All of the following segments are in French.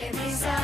Give me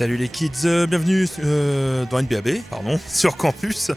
Salut les kids, euh, bienvenue euh, dans NBAB, pardon, sur campus.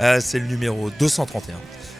Euh, c'est le numéro 231.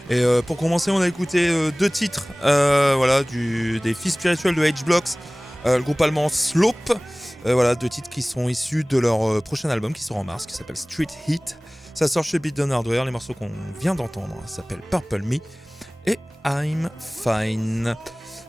Et pour commencer, on a écouté deux titres voilà, des filles spirituelles de H-Blocks, le groupe allemand Slope. Voilà, deux titres qui sont issus de leur prochain album qui sort en mars, qui s'appelle Street Heat. Ça sort chez Beatdown Hardware. Les morceaux qu'on vient d'entendre s'appellent Purple Me et I'm Fine.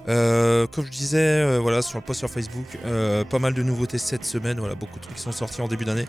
Euh, comme je disais, euh, voilà, sur le post sur Facebook, euh, pas mal de nouveautés cette semaine. Voilà, beaucoup de trucs qui sont sortis en début d'année.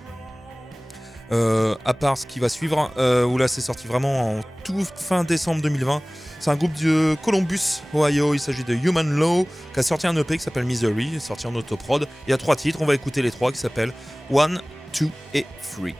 Euh, à part ce qui va suivre, euh, où là c'est sorti vraiment en tout fin décembre 2020. C'est un groupe de Columbus, Ohio. Il s'agit de Human Law, qui a sorti un EP qui s'appelle Misery, sorti en autoprod. Il y a trois titres, on va écouter les trois qui s'appellent One, Two et Three.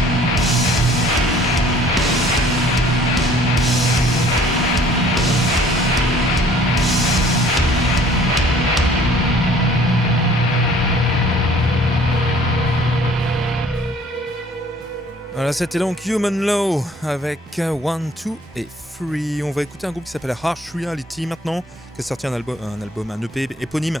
C'était donc Human Law avec euh, One, Two et Three. On va écouter un groupe qui s'appelle Harsh Reality maintenant, qui a sorti un album, un, EP éponyme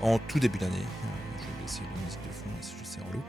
en tout début d'année. Euh, Je vais baisser la musique de fond, si je sais relou.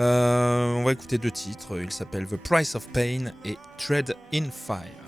Euh, on va écouter deux titres. Ils s'appellent The Price of Pain et Tread in Fire.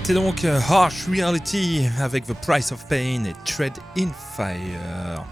C'était donc euh, Harsh Reality avec The Price of Pain et Tread in Fire.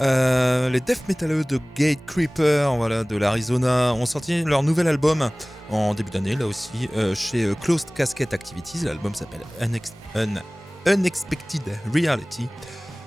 Euh, les death metaleux de Gate Creeper, de l'Arizona, ont sorti leur nouvel album en début d'année, là aussi, euh, chez Closed Casket Activities. L'album s'appelle Unex- Un- Unexpected Reality.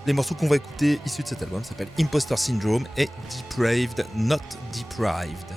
Les morceaux qu'on va écouter issus de cet album s'appellent Imposter Syndrome et Depraved Not Deprived.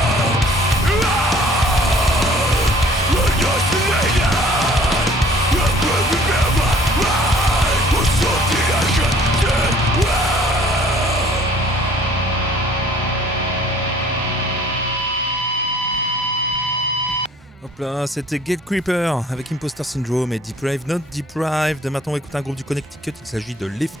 Là, c'était Gate Creeper avec Imposter Syndrome et Deprived Not Deprived. Maintenant, on va écouter un groupe du Connecticut, il s'agit de Lift.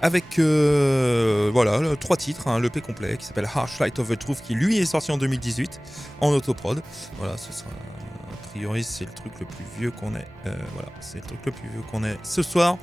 Avec euh, voilà, trois titres, un EP complet qui s'appelle Harsh Light of the Truth, qui lui est sorti en 2018 en autoprod. Voilà, ce sera a priori c'est le truc le plus vieux qu'on ait. Euh, voilà, c'est le truc le plus vieux qu'on ait ce soir.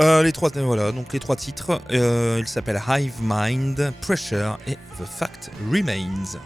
Euh, les trois, voilà, donc les trois titres, ils s'appellent Hive Mind, Pressure et The Fact Remains.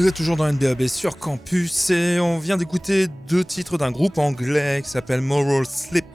Vous êtes toujours dans NBAB sur campus et on vient d'écouter deux titres d'un groupe anglais qui s'appelle Moral Slip.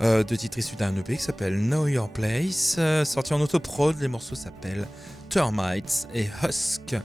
Euh, deux titres issus d'un EP qui s'appelle Know Your Place. Euh, sorti en autoprod, les morceaux s'appellent Termites et Husk.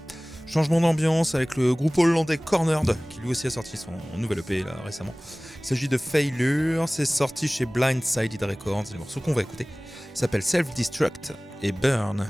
Changement d'ambiance avec le groupe hollandais Cornered qui lui aussi a sorti son nouvel EP récemment. Il s'agit de Failure, c'est sorti chez Blindsided Records. Les morceaux qu'on va écouter s'appellent Self-Destruct et Burn.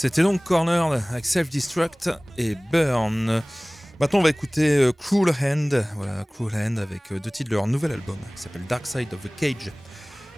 C'était donc Corner avec Self-Destruct et Burn. Maintenant, on va écouter euh, Cruel Hand. Voilà, Cruel Hand avec euh, deux titres de leur nouvel album qui s'appelle Dark Side of the Cage,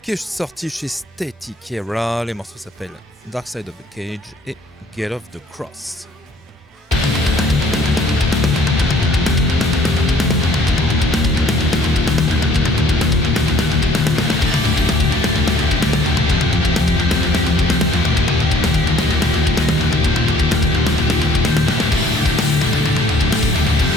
qui est sorti chez Static Era. Les morceaux s'appellent Dark Side of the Cage et Get Off the Cross.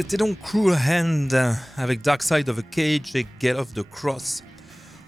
C'était donc Cruel Hand avec Dark Side of a Cage et Get Off the Cross.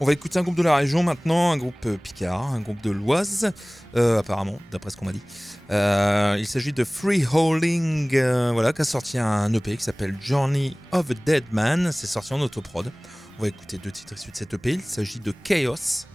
On va écouter un groupe de la région maintenant, un groupe euh, Picard, un groupe de l'Oise, euh, apparemment, d'après ce qu'on m'a dit. Euh, il s'agit de Freeholding, voilà, qui a sorti un EP qui s'appelle Journey of a Dead Man. C'est sorti en autoprod. On va écouter deux titres issus de cet EP. Il s'agit de Chaos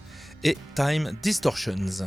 et Time Distortions.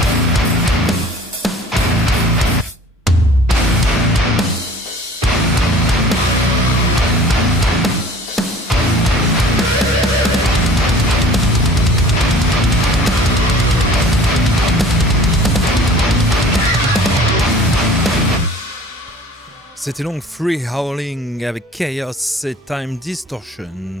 C'était donc Free Howling avec Chaos et Time Distortions.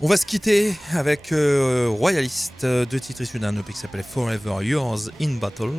On va se quitter avec euh, Royalist, euh, deux titres issus d'un EP qui s'appelait Forever Yours in Battle,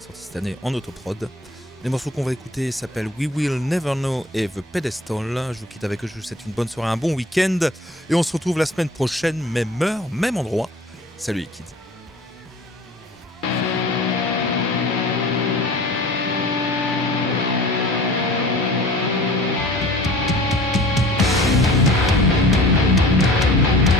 sorti cette année en autoprod. Les morceaux qu'on va écouter s'appellent We Will Never Know et The Pedestal. Je vous quitte avec eux, je vous souhaite une bonne soirée, un bon week-end. Et on se retrouve la semaine prochaine, même heure, même endroit. Salut les kids.